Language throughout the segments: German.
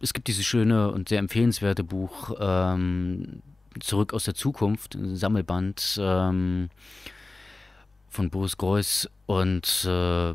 es gibt dieses schöne und sehr empfehlenswerte Buch ähm, Zurück aus der Zukunft, ein Sammelband ähm, von Boris Greuß und äh,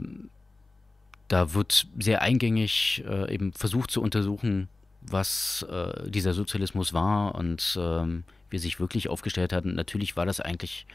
da wird sehr eingängig äh, eben versucht zu untersuchen, was äh, dieser Sozialismus war und ähm, wie er sich wirklich aufgestellt hat. Und natürlich war das eigentlich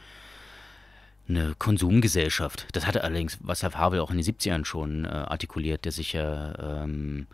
eine Konsumgesellschaft. Das hatte allerdings Václav Havel auch in den 70ern schon äh, artikuliert, der sich ja ähm,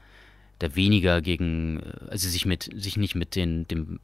der weniger gegen, äh, also sich mit, sich nicht mit den, dem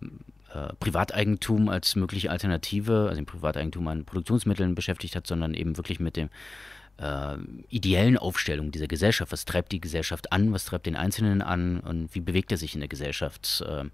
äh, Privateigentum als mögliche Alternative, also dem Privateigentum an Produktionsmitteln beschäftigt hat, sondern eben wirklich mit dem äh, ideellen Aufstellung dieser Gesellschaft. Was treibt die Gesellschaft an? Was treibt den Einzelnen an? Und wie bewegt er sich in der Gesellschaft? Ähm,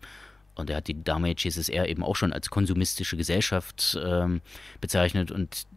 und er hat die damalige CSSR eben auch schon als konsumistische Gesellschaft ähm, bezeichnet und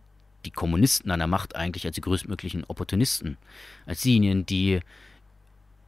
die Kommunisten an der Macht eigentlich als die größtmöglichen Opportunisten, als diejenigen, die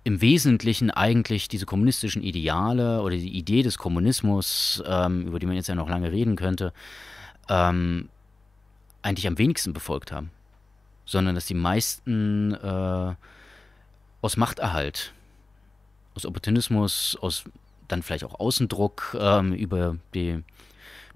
im Wesentlichen eigentlich diese kommunistischen Ideale oder die Idee des Kommunismus, ähm, über die man jetzt ja noch lange reden könnte, ähm, eigentlich am wenigsten befolgt haben sondern dass die meisten äh, aus Machterhalt, aus Opportunismus, aus dann vielleicht auch Außendruck ähm, über die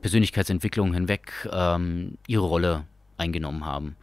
Persönlichkeitsentwicklung hinweg ähm, ihre Rolle eingenommen haben.